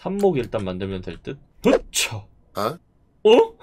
삽목 일단 만들면 될 듯? 흐차! 어? 어?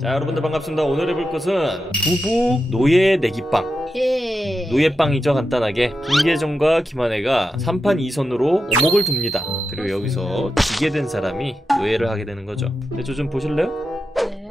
자 여러분들 반갑습니다 오늘 해볼 것은 부부 노예 내기빵 예. 노예빵이죠 간단하게 김계정과 김한혜가 3판 2선으로 오목을 둡니다 그리고 여기서 지게 된 사람이 노예를 하게 되는 거죠 근데 저 좀 보실래요? 네.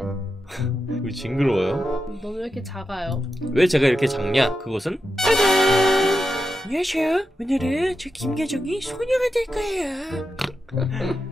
왜 징그러워요? 너무 왜 이렇게 작아요? 왜 제가 이렇게 작냐? 그것은 안녕하세요 오늘은 저 김계정이 소녀가 될 거예요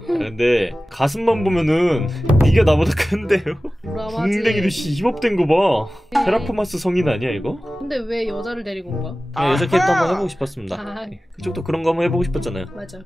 근데 가슴만 보면은 네가 나보다 큰데요? 브라마지. 궁뎅이로 씨 힙업된 거 봐 테라포마스 성인 아니야 이거? 근데 왜 여자를 데리고 온 거야? 그냥 여자 캐릭터 한번 해보고 싶었습니다 아, 그쪽도 그런 거 한번 해보고 싶었잖아요 맞아.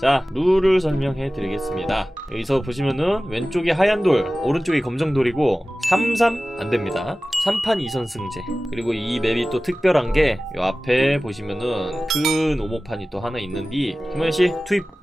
자 룰을 설명해 드리겠습니다 여기서 보시면은 왼쪽이 하얀 돌 오른쪽이 검정 돌이고 3-3 안 됩니다 3판 2선 승제 그리고 이 맵이 또 특별한 게요 앞에 보시면은 큰 오목판이 또 하나 있는데 김원씨 투입 예예예.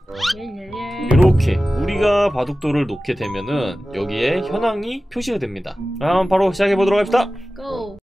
이렇게 우리가 바둑돌을 놓게 되면은 여기에 현황이 표시가 됩니다 그럼 바로 시작해 보도록 합시다 고.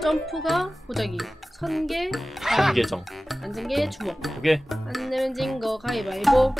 점프가 보자기. 선계 한계정 앉은 게 주먹. 오케이 안 내면 진 거 가위바위보.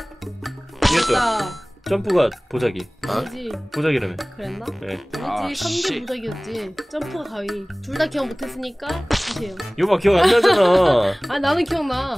이겼죠 아, 점프가 보자기 아니지. 보자기라며 그랬나? 네 아니지. 선계 보자기였지. 점프가 가위. 둘 다 기억 못했으니까 다시 해요. 이거 봐 기억 안 나잖아 아 나는 기억나.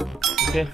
오케이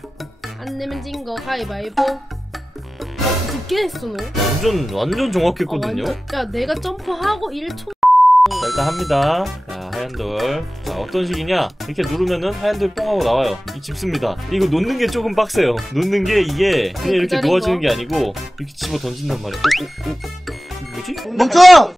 안 내면 진 거 가위바위보. 아, 듣게 했어 너. 완전 완전 정확했거든요 아, 완전- 야 내가 점프하고 1초 자 일단 합니다 자 하얀돌 자 어떤 식이냐 이렇게 누르면은 하얀돌 뻥 하고 나와요 이 집습니다 이거 놓는 게 조금 빡세요 놓는 게 이게 그냥 그 이렇게 놓아지는 거? 게 아니고 이렇게 집어 던진단 말이야 오, 오, 오. 뭐지? 멈춰!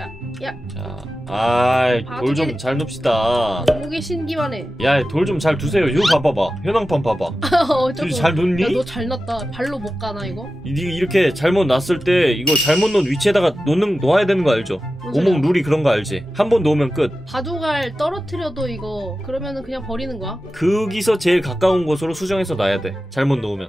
야, 야, 자 아이 아, 돌좀 저게- 잘 놉시다 목에 신기만 해. 야 돌 좀 잘 두세요 이거 봐봐봐 현황판 봐봐 어, 둘이 잘 놓니? 야, 너잘 났다. 발로 못 가나 이거? 이- 이렇게 잘못 놨을 때 이거 잘못 놓은 위치에다가 놓는, 놓아야 되는 거 알죠? 뭔 소리야? 오목 룰이 그런 거 알지? 한 번 놓으면 끝 바둑알 떨어뜨려도 이거 그러면은 그냥 버리는 거야? 거기서 제일 가까운 곳으로 수정해서 놔야 돼 잘못 놓으면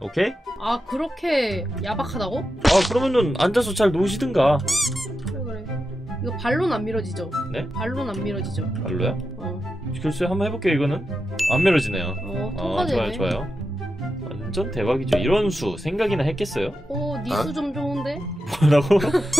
오케이? 아 그렇게 야박하다고? 아 그러면은 앉아서 잘 놓으시든가. 이거 발로는 안 밀어지죠? 네? 발로는 안 밀어지죠? 별로야? 어, 글쎄 한번 해볼게요 이거는 안 밀어지네요 어 아 통과되네. 좋아요 좋아요 완전 대박이죠 이런 수 생각이나 했겠어요? 오, 어, 니수 좀 좋은데? 뭐라고?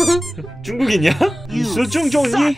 중국이냐? 수중 좋니?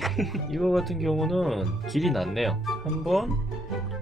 이거 같은 경우는 길이 낮네요 한번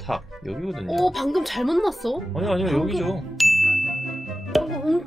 탁 여기거든요 오, 방금 잘못 났어. 아니 아니요 방금- 여기죠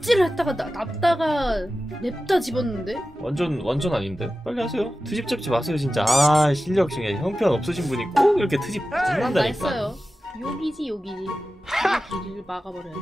움찔을 했다가 나, 납다가 냅다 집었는데? 완전 완전 아닌데 빨리 하세요 트집 잡지 마세요 진짜 아 실력 중에 형편 없으신 분이 꼭 이렇게 트집 난 잡는다니까 했어요. 여기지 여기지. 이 길을 막아버려야지.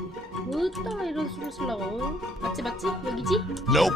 으따 이런 수를 쓰려고. 응? 맞지 맞지? 여기지?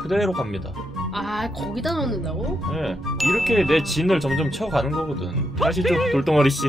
그대로 갑니다 아 거기다 넣는다고? 예 이렇게 내 진을 점점 쳐가는 거거든 아시죠 돌덩어리 씨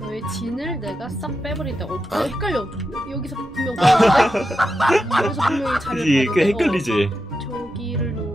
너의 진을 내가 싹 빼버린다고. 아, 어? 헷갈려. 여기서 분명? 여기서 분명히 자리를 그지 헷갈리지 어, 저기를 놓.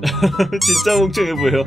진짜 멍청해 보여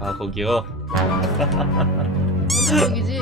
아 거기요 여기지?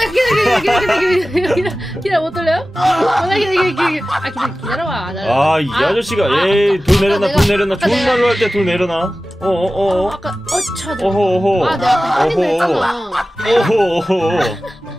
오, 기다려, 기다려, 기다려, 기다려, 기다려, 기다려, 못 돌려요? 아, 기다려, 기다려, 기다려, 아, 기다려, 기다려봐. 나- 아이 아, 아저씨가 아, 에이 돌 내려놔 돌 내려놔 좋은 말로 할 때 돌 내려놔 어, 어어어 아까 어차 내가 어허 어허 아 내가 어허 했잖아 어허 어허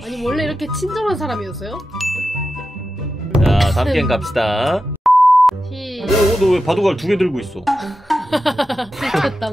아니 원래 이렇게 친절한 사람이었어요? 자 다음 게임 갑시다 시... 오너 왜 바둑알 두 개 들고 있어 됐다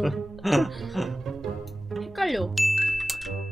헷갈려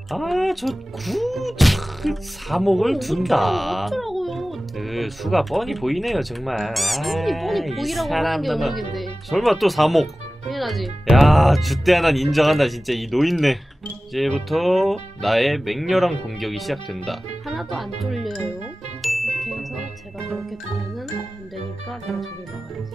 아저 구... 사목을 둔다. 어쩌라고요? 그 수가 뻔히 보이네요 정말. 뻔히 보이라고 하는 게. 음악인데 설마 또 사목? 당연하지. 야 주대 하나 인정한다 진짜. 이 노인네. 이제부터 나의 맹렬한 공격이 시작된다. 하나도 안 쫄려요. 이렇게 해서 제가 저렇게 두면은 안 되니까 내가 저길 막아야지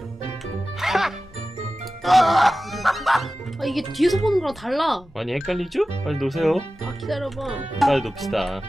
아 이게 뒤에서 보는 거랑 달라 많이 헷갈리죠? 빨리 놓으세요 아 기다려봐 빨리 놉시다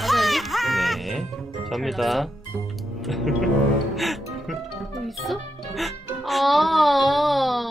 맞아? 네 접니다 여기 있어? 아, 아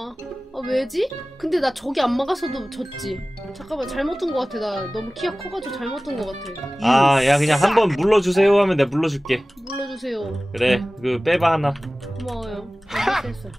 왜지? 근데 나 저기 안 막아서도 졌지 잠깐만 잘못 둔거 같아 나 너무 키가 커가지고 잘못 둔거 같아 아 야 그냥 한 번 물러주세요 하면 내가 물러줄게 물러주세요 그래 그 빼봐 하나 고마워요 아, 됐어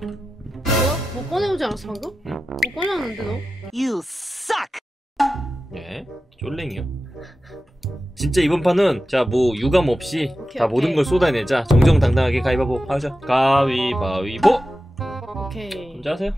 뭐야? 뭐 꺼내오지 않았어 방금? 뭐 꺼내왔는데 너? You suck! 예, 쫄랭이요. 진짜 이번 판은 자 뭐 유감 없이 오케이, 다 오케이. 모든 걸 쏟아내자 정정당당하게 가위바위보 하자. 가위바위보. 오케이. 먼저 하세요.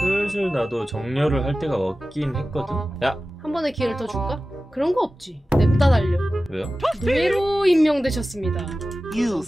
슬슬 나도 정렬을 할 때가 왔긴 했거든. 야 한 번의 기회를 더 줄까? 그런 거 없지. 냅다 달려. 왜요? 뇌로 임명되셨습니다. You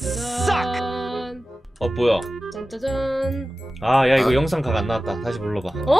짠. 어 뭐야? 짠짜잔. 아 야 이거 영상 각 안 나왔다. 다시 불러봐. 어?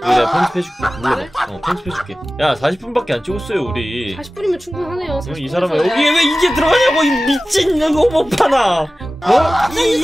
내가 편집해줄게. 불러봐. 어 편집해줄게. 야 40분밖에 안 찍었어요 우리. 40분이면 충분하네요. 어, 40분 이 사람은. 여기에 왜 이게 들어가냐고 이 미친 오버파나 어? 이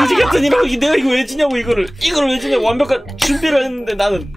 그지 같은 이라고 내가 이거 왜 지냐고 이거를 이거를 왜 지냐고 완벽한 준비를 했는데 나는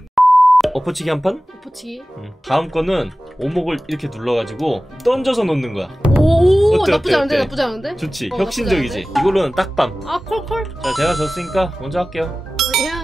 엎어치기 한 판? 엎어치기. 응. 다음 거는 오목을 이렇게 눌러가지고 던져서 놓는 거야 오, 어때, 나쁘지 어때, 않은데, 어때? 나쁘지 않은데? 좋지 어, 혁신적이지 이걸로는 딱밤 아, 콜콜. 자 제가 졌으니까 먼저 할게요 야,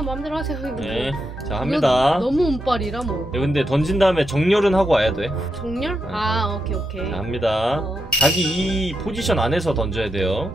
마음대로 하세요. 이거. 네 자 이거 합니다 너무 운빨이라 뭐. 야, 근데 던진 다음에 정렬은 하고 와야 돼 정렬? 아, 오케이, 오케이. 자, 합니다 어. 자기 이 포지션 안에서 던져야 돼요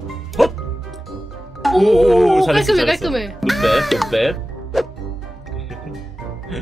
오, 오, 잘했어, 깔끔해, 잘했어. 깔끔해. 굿뱃 굿뱃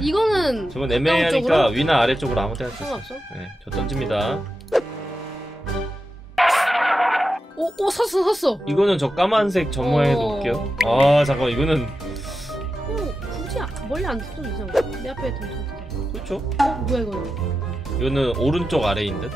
이거는 저건 애매하니까 쪽으로? 위나 아래쪽으로 아무 데나 쳤어 상관없어? 네, 저 던집니다 오, 오, 섰어, 섰어. 이거는 저 까만색 점화해 어. 놓을게요 아 잠깐만 이거는 어, 굳이 아- 멀리 안 둬도 되잖아. 내 앞에 던져도 돼. 그렇죠 어, 뭐야, 이거는? 이거는 오른쪽 아래인 듯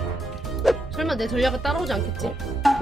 설마 내 전략을 따라오지 않겠지?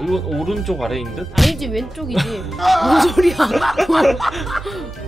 이건 오른쪽 아래인 듯 아니지, 왼쪽이지. 뭔 소리야.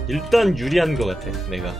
일단 유리한 것 같아 내가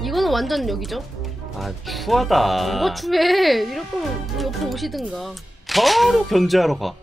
이거는 완전 여기죠? 아 추하다 뭐가 추해. 이럴 거면 뭐 옆으로 오시든가. 바로 견제하러 가 아,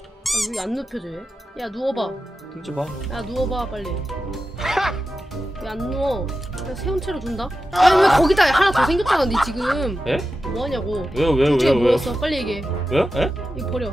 왜안 눕혀져, 얘? 야, 누워봐. 던져봐 야, 누워봐, 빨리. 왜 안 누워? 그냥 세운 채로 둔다? 아니, 왜 거기다 하나 더 생겼잖아, 니 지금. 에? 뭐하냐고. 왜요 왜요 둘 중에 왜요 왜요 뭐였어? 빨리 얘기해. 왜요? 에? 이거 버려.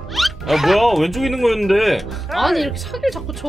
아 뭐야 왼쪽 있는 거였는데 아니, 이렇게 사기를 자꾸 쳐.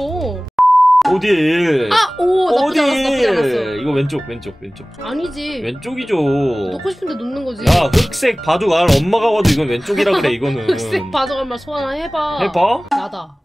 어디 아! 오! 나쁘지 않았어, 나쁘지 않았어. 이거 왼쪽 왼쪽 왼쪽 아니지. 왼쪽이죠 놓고 싶은데 놓는 거지. 야 흑색 바둑 알 엄마가 봐도 이건 왼쪽이라 그래 이거는 흑색 바둑 한번 소환 해봐. 해봐 나다.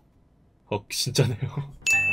어 진짜네요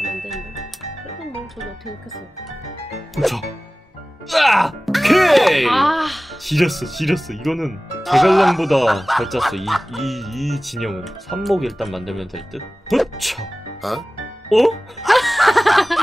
안 되는데. 그래도 뭐, 저도 어떻게. 자 으아! 오케이 아, 지렸어 지렸어 이거는 제갈량보다 잘 짰어 이, 이, 이 진영은 삽목 일단 만들면 될듯 흐차 어? 어?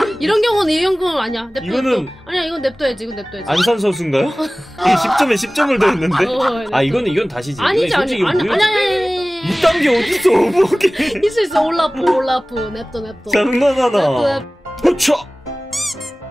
이런 경우는 이런 경우는 아니야. 냅둬, 이거는- 냅둬. 아니야, 이건 냅둬야지, 이건 냅둬야지. 안산 선수인가요? 이게 10점에 10점을 더했는데 어, 아 냅둬. 이거는 이건 다시지 아니지, 이건 아니, 솔직히 아니. 아니, 아니. 이딴 게 어딨어 오목에 있어, 있어. 올라프, 올라프. 냅둬, 냅둬. 장난하나. 흐차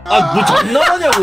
아뭐 장난하냐고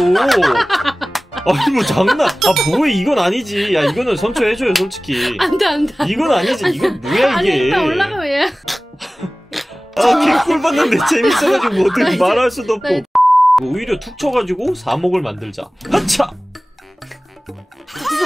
아니 뭐 장난 아 뭐해 이건 아니지 야 이거는 선처해줘요 솔직히 안 돼, 안 돼. 안 돼. 이건 아니지 이건 뭐야 아니, 이게 일단 올라가, 왜. 아 개꿀 봤는데 재밌어가지고 뭐든 말할 수도 나 없고 오히려 툭 쳐가지고 사목을 만들자 하차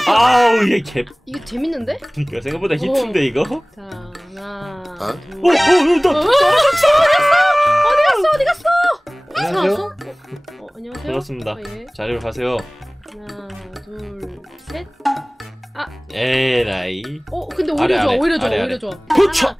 아우 이게 개 이거 재밌는데? 그러니까 생각보다 히트인데 이거 어? 자, 하나, 어? 둘. 어? 어? 나 어디 갔어? 어디 갔어? 안녕하세요? 어, 안녕하세요. 반갑습니다 어, 예. 자리로 가세요 하나, 둘, 셋. 에라이 어, 근데 오히려 아래, 좋아, 아래, 오히려 좋아, 아래, 오히려. 좋아. 그쵸!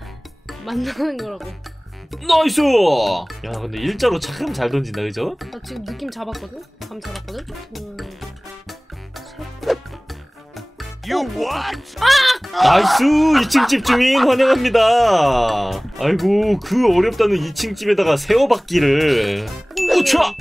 만나는 거라고. nice 야 근데 일자로 참잘 던진다 그죠? 나 지금 느낌 잡았거든? 감 잡았거든? 둘, nice! 2층 집 주민 환영합니다. 아이고 그 어렵다는 2층 집에다가 세워박기를. 우차!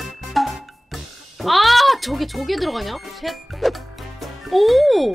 아, 저게, 저게 들어가냐? 셋. 오!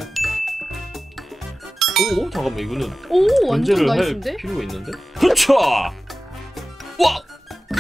오 잠깐만 이거는 오, 완전 nice인데? 필요가 있는데? 그쵸 와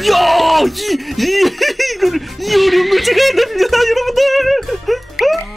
야! 이, 이, 이거를, 이 어려운 걸 제가 해냅니다, 여러분들!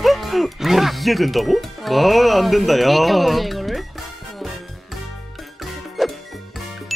아, 우와, 이게 된다고? 아, 와, 안 된다, 어떻게 경험해, 야. 이거를?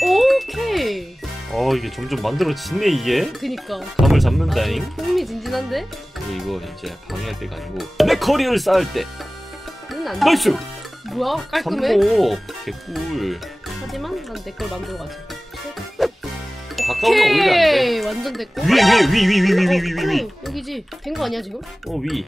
어. 오케이. 어, 이게 점점 만들어지네, 이게. 그니까. 감을 잡는다잉. 아주 흥미진진한데? 그리고 이거 이제 방해할 때가 아니고, 내 커리어를 쌓을 때. 안 돼. nice! 뭐야? 깔끔해? 삼목 개꿀. 하지만 난 내 걸 만들어 가지. 가까우면 오히려 안 돼. 완전 됐고 위에 위에 위 위 위 위 위 위 위. 위. 어, 어 여기지 된 거 아니야 지금? 어 위.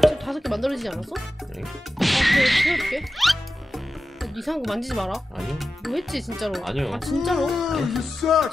지금 다섯 개 만들어지지 않았어? 아, 네. 아 그래 채울게 이상한 거 만지지 마라 아니요. 너 했지 진짜로 아니요. 아 진짜로? 음,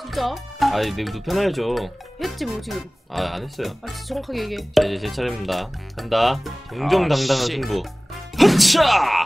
진짜? 아니 내일도 편하죠. 했지 뭐 지금 아안 했어요. 아 진짜 정확하게 얘기. 자 이제 제 차례입니다. 간다. 정정당당한 아, 승부. 헛차.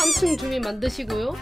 3층 주민 만드시고요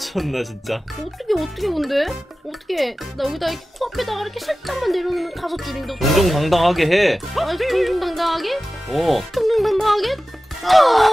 미쳤나 진짜? 어떻게 어떻게 뭔데? 어떻게? 나 여기다 이렇게 코앞에다가 이렇게 살짝만 내려놓으면 다섯 줄인데 어떡해? 정정당당하게 해. 아 정정당당하게? 어, 정정당당하게? 어?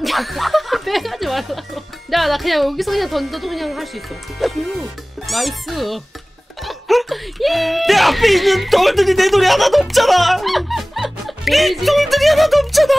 빼가지 말라고. 야 나 그냥 여기서 그냥 던져도 그냥 할 수 있어. 휴 nice. 내 앞에 있는 돌들이 내 돌이 하나도 없잖아. damage. 돌들이 하나도 없잖아.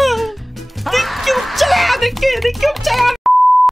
내 게 없잖아 내 게 내 게 없잖아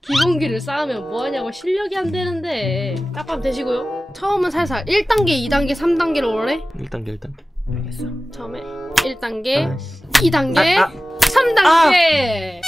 기본기를 쌓으면 뭐하냐고 실력이 안 되는데. 딱밤 되시고요. 처음은 살살 1단계 2단계 3단계를 원래? 1단계 1단계. 알겠어. 처음에 1단계 2단계 3단계.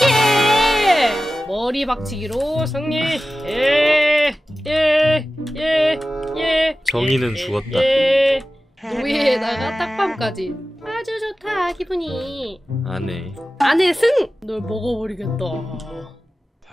예! 머리 박치기로 승리. 예, 예예예예 정의는 죽었다. 예! 노예에다가 딱밤까지. 아주 좋다 기분이. 안해 안에 승널 먹어버리겠다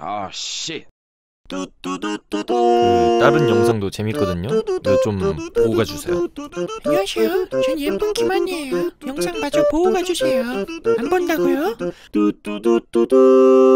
Oh shit. 그 다른 영상도 재밌거든요 이거 좀 보고 가주세요 안녕하세요. 전 예쁜 김한이에요. 영상 마저 보고 가주세요. 안 본다고요?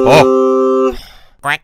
어 꽉.